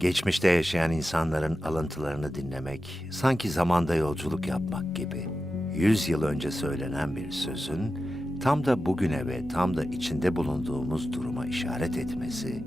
Geçmişte yaşayan insanların alıntılarını dinlemek, sanki zamanda yolculuk yapmak gibi. Yüz yıl önce söylenen bir sözün, tam da bugüne ve tam da içinde bulunduğumuz duruma işaret etmesi,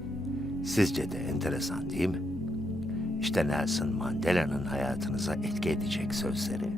sizce de enteresan değil mi? İşte Nelson Mandela'nın hayatınıza etki edecek sözleri.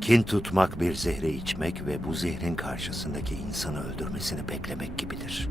Kin tutmak bir zehre içmek ve bu zehrin karşısındaki insanı öldürmesini beklemek gibidir.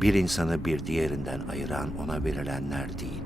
Bir insanı bir diğerinden ayıran ona verilenler değil,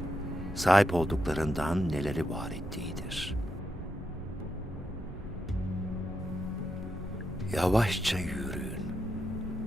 sahip olduklarından neleri var ettiğidir. Yavaşça yürüyün,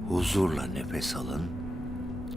huzurla nefes alın,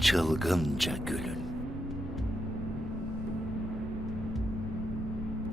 çılgınca gülün.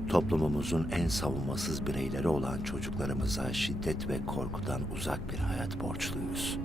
Toplumumuzun en savunmasız bireyleri olan çocuklarımıza şiddet ve korkudan uzak bir hayat borçluyuz.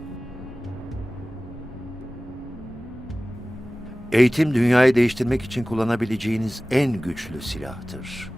Eğitim dünyayı değiştirmek için kullanabileceğiniz en güçlü silahtır.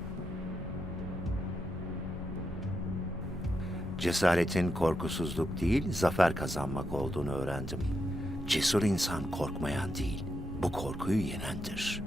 Cesaretin korkusuzluk değil, zafer kazanmak olduğunu öğrendim. Cesur insan korkmayan değil, bu korkuyu yenendir.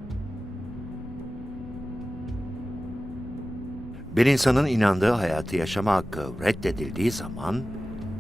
Bir insanın inandığı hayatı yaşama hakkı reddedildiği zaman,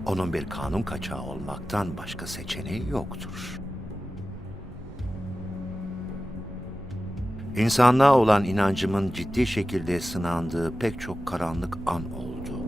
onun bir kanun kaçağı olmaktan başka seçeneği yoktur. İnsanlığa olan inancımın ciddi şekilde sınandığı pek çok karanlık an oldu.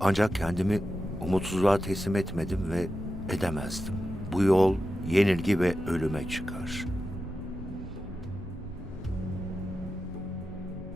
Ancak kendimi umutsuzluğa teslim etmedim ve edemezdim. Bu yol yenilgi ve ölüme çıkar.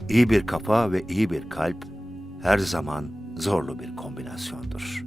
İyi bir kafa ve iyi bir kalp her zaman zorlu bir kombinasyondur.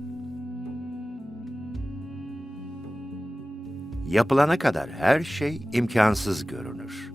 Yapılana kadar her şey imkansız görünür.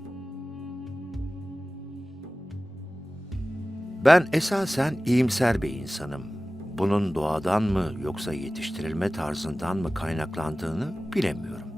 Ben esasen iyimser bir insanım. Bunun doğadan mı yoksa yetiştirilme tarzından mı kaynaklandığını bilemiyorum.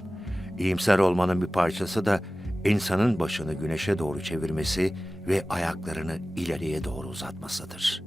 İyimser olmanın bir parçası da insanın başını güneşe doğru çevirmesi ve ayaklarını ileriye doğru uzatmasıdır.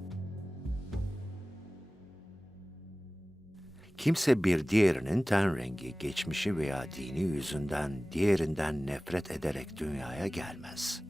Kimse bir diğerinin ten rengi, geçmişi veya dini yüzünden diğerinden nefret ederek dünyaya gelmez.''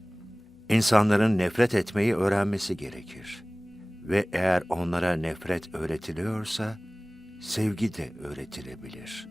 İnsanların nefret etmeyi öğrenmesi gerekir. Ve eğer onlara nefret öğretiliyorsa, sevgi de öğretilebilir.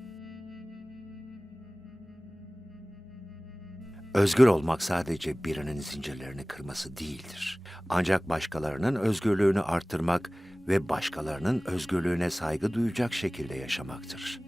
Özgür olmak sadece birinin zincirlerini kırması değildir. Ancak başkalarının özgürlüğünü arttırmak ve başkalarının özgürlüğüne saygı duyacak şekilde yaşamaktır.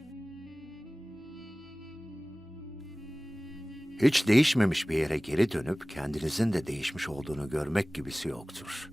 Hiç değişmemiş bir yere geri dönüp kendinizin de değişmiş olduğunu görmek gibisi yoktur.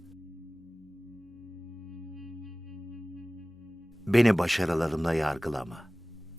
Beni başarılarımla yargılama.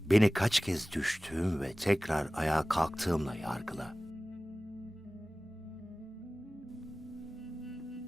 Beni kaç kez düştüğüm ve tekrar ayağa kalktığımla yargıla.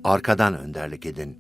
Arkadan önderlik edin.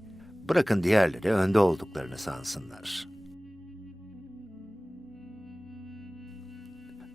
Bırakın diğerleri önde olduklarını sansınlar.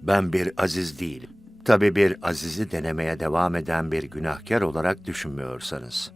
Ben bir aziz değilim. Tabii bir azizi denemeye devam eden bir günahkar olarak düşünmüyorsanız.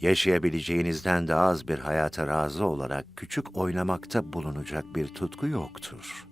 Yaşayabileceğinizden daha az bir hayata razı olarak küçük oynamakta bulunacak bir tutku yoktur.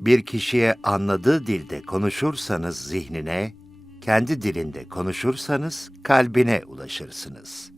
Bir kişiye anladığı dilde konuşursanız zihnine, kendi dilinde konuşursanız kalbine ulaşırsınız.''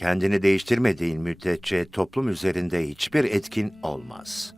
Kendini değiştirmediğin müddetçe toplum üzerinde hiçbir etkin olmaz.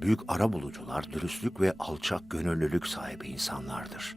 Büyük arabulucular dürüstlük ve alçak gönüllülük sahibi insanlardır.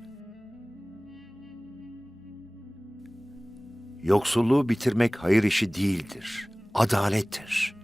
Yoksulluğu bitirmek hayır işi değildir, adalettir.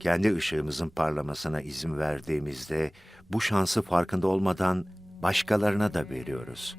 Kendi ışığımızın parlamasına izin verdiğimizde bu şansı farkında olmadan başkalarına da veriyoruz.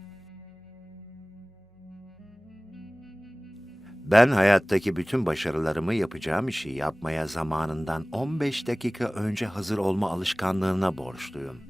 Ben hayattaki bütün başarılarımı yapacağım işi yapmaya zamanından 15 dakika önce hazır olma alışkanlığına borçluyum.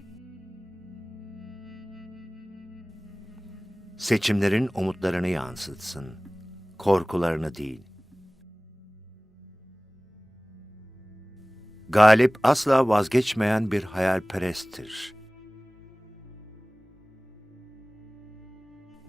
Seçimlerin umutlarını yansıtsın, korkularını değil. Galip asla vazgeçmeyen bir hayalperesttir.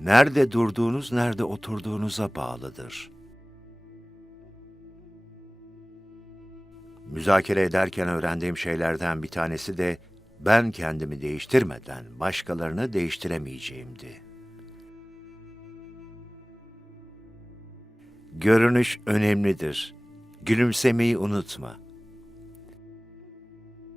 Nerede durduğunuz, nerede oturduğunuza bağlıdır. Müzakere ederken öğrendiğim şeylerden bir tanesi de ben kendimi değiştirmeden başkalarını değiştiremeyeceğimdi. Görünüş önemlidir. Gülümsemeyi unutma.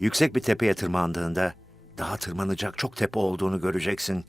Yüksek bir tepeye tırmandığında daha tırmanacak çok tepe olduğunu göreceksin.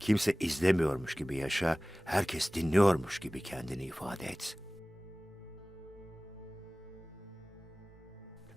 Kimse izlemiyormuş gibi yaşa, herkes dinliyormuş gibi kendini ifade et.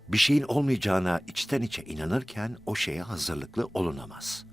Bir şeyin olmayacağına içten içe inanırken o şeye hazırlıklı olunamaz.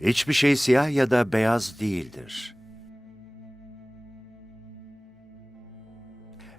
Hiçbir şey siyah ya da beyaz değildir.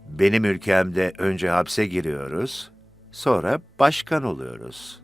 Benim ülkemde önce hapse giriyoruz, sonra başkan oluyoruz.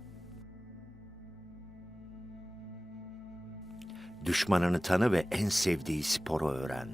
Düşmanını tanı ve en sevdiği sporu öğren.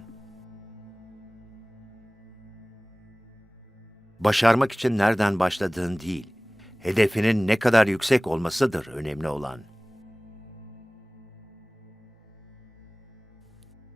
Başarmak için nereden başladığın değil, hedefinin ne kadar yüksek olmasıdır önemli olan.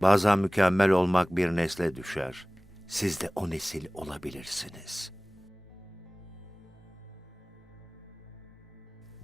Bazen mükemmel olmak bir nesle düşer. Siz de o nesil olabilirsiniz.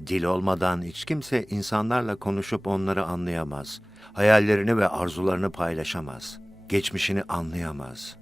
Dil olmadan hiç kimse insanlarla konuşup onları anlayamaz. Hayallerini ve arzularını paylaşamaz. Geçmişini anlayamaz.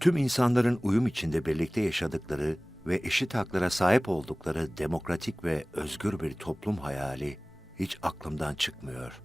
Tüm insanların uyum içinde birlikte yaşadıkları ve eşit haklara sahip oldukları demokratik ve özgür bir toplum hayali hiç aklımdan çıkmıyor.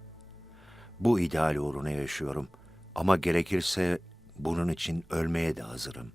Bu ideal uğruna yaşıyorum ama gerekirse bunun için ölmeye de hazırım.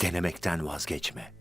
Denemekten vazgeçme.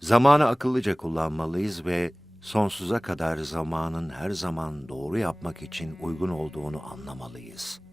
Zamanı akıllıca kullanmalıyız ve sonsuza kadar zamanın her zaman doğru yapmak için uygun olduğunu anlamalıyız.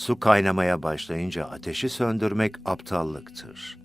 Su kaynamaya başlayınca ateşi söndürmek aptallıktır.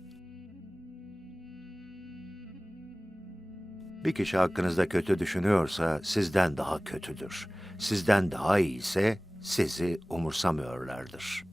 Bir kişi hakkınızda kötü düşünüyorsa sizden daha kötüdür. Sizden daha iyi ise sizi umursamıyorlardır.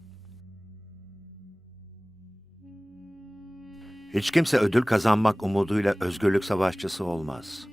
Hiç kimse ödül kazanmak umuduyla özgürlük savaşçısı olmaz.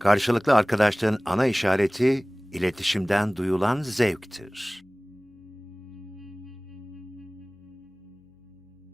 Karşılıklı arkadaşlığın ana işareti iletişimden duyulan zevktir.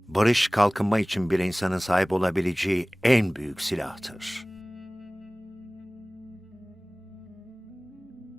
Barış kalkınma için bir insanın sahip olabileceği en büyük silahtır.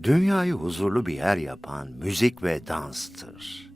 Dünyayı huzurlu bir yer yapan müzik ve danstır.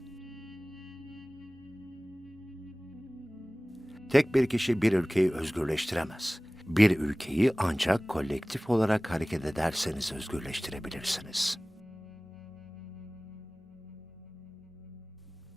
Tek bir kişi bir ülkeyi özgürleştiremez. Bir ülkeyi ancak kolektif olarak hareket ederseniz özgürleştirebilirsiniz.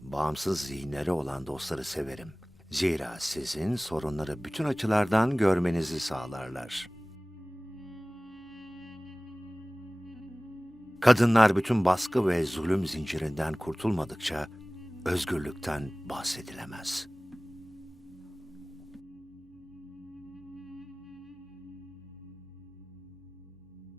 Bağımsız zihinleri olan dostları severim. Zira sizin sorunları bütün açılardan görmenizi sağlarlar. Kadınlar bütün baskı ve zulüm zincirinden kurtulmadıkça özgürlükten bahsedilemez.''